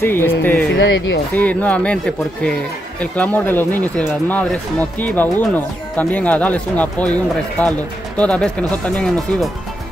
Sí, este, Ciudad de Dios. Sí, nuevamente porque el clamor de los niños y de las madres motiva a uno también a darles un apoyo y un respaldo, toda vez que nosotros también hemos sido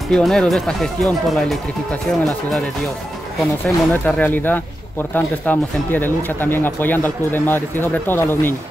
pioneros de esta gestión por la electrificación en la Ciudad de Dios. Conocemos nuestra realidad, por tanto estamos en pie de lucha también apoyando al Club de Madres y sobre todo a los niños.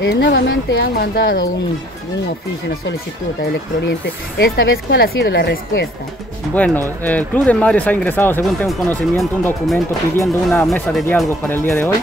Eh, nuevamente han mandado un, un oficio, una solicitud a Electrooriente. Esta vez, ¿cuál ha sido la respuesta? Bueno, el Club de Madres ha ingresado, según tengo conocimiento, un documento pidiendo una mesa de diálogo para el día de hoy,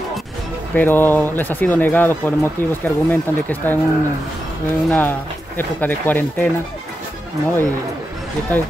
pero les ha sido negado por motivos que argumentan de que está en, un- en una época de cuarentena, ¿no? Y,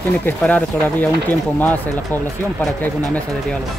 tiene que esperar todavía un tiempo más la población para que haya una mesa de diálogo.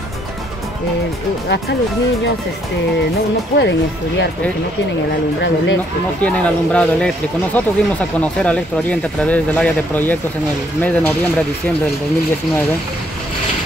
Eh, eh, acá los niños este, no, no pueden estudiar porque Eh, no tienen el alumbrado eléctrico. no tienen alumbrado eléctrico. Nosotros dimos a conocer a Electro Oriente a través del área de proyectos en el mes de noviembre a diciembre del 2019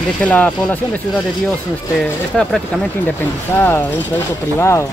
de que la población de Ciudad de Dios este, está prácticamente independizada de un producto privado,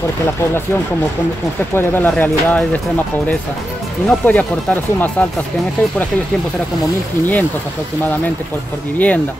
porque la población, como, como usted puede ver, la realidad es de extrema pobreza y no puede aportar sumas altas, que en aquel, por aquellos tiempos era como 1.500 aproximadamente por, por vivienda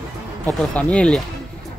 o por familia.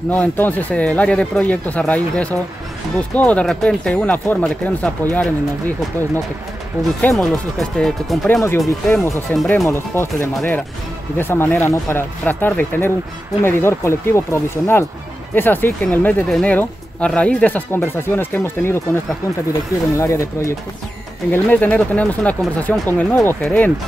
No, entonces el área de proyectos a raíz de eso buscó de repente una forma de querernos apoyar y nos dijo pues no que ubiquemos los este, que compremos y ubiquemos o sembremos los postes de madera. Y de esa manera no para tratar de tener un, un medidor colectivo provisional. Es así que en el mes de enero, a raíz de esas conversaciones que hemos tenido con nuestra junta directiva en el área de proyectos, en el mes de enero tenemos una conversación con el nuevo gerente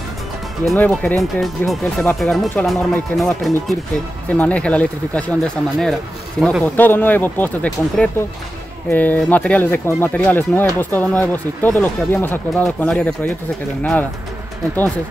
y el nuevo gerente dijo que él se va a pegar mucho a la norma y que no va a permitir que se maneje la electrificación de esa manera, sino con todo nuevo, postes de concreto, eh, materiales, de, materiales nuevos, todo nuevos y todo lo que habíamos acordado con el área de proyectos se quedó en nada. Entonces,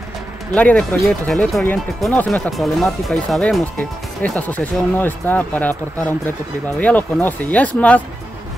el área de proyectos, el Electro Oriente, conoce nuestra problemática y sabemos que esta asociación no está para aportar a un proyecto privado, ya lo conoce y es más,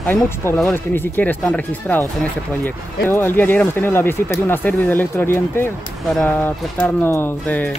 hay muchos pobladores que ni siquiera están registrados en este proyecto. El día de ayer hemos tenido la visita de una service de Electro Oriente para tratarnos de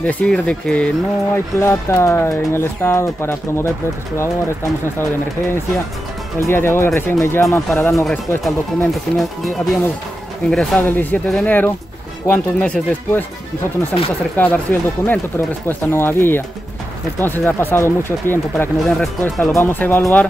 decir de que no hay plata en el Estado para promover proyectos pobladores, estamos en estado de emergencia. El día de hoy recién me llaman para darnos respuesta al documento que habíamos ingresado el 17 de enero. ¿Cuántos meses después? Nosotros nos hemos acercado a sí el documento, pero respuesta no había. Entonces ha pasado mucho tiempo para que nos den respuesta, lo vamos a evaluar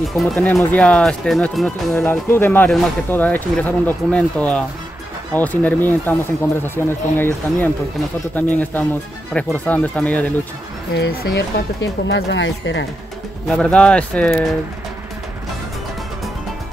y como tenemos ya este, nuestro, nuestro- el Club de Mares más que todo ha hecho ingresar un documento a, a Ocinermin, estamos en conversaciones con ellos también, porque nosotros también estamos reforzando esta medida de lucha. Eh, señor, ¿cuánto tiempo más van a esperar? La verdad, este,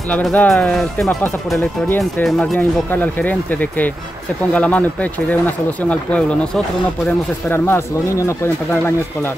la verdad el tema pasa por el Oriente, más bien invocarle al gerente de que se ponga la mano en pecho y dé una solución al pueblo. Nosotros no podemos esperar más, los niños no pueden perder el año escolar.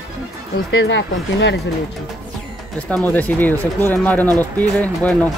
Usted va a continuar en su lucha. Estamos decididos, el Club de Mario nos los pide, bueno,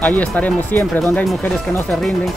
ahí estaremos siempre, donde hay mujeres que no se rinden,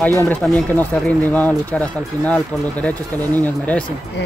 hay hombres también que no se rinden y van a luchar hasta el final por los derechos que los niños merecen. Eh,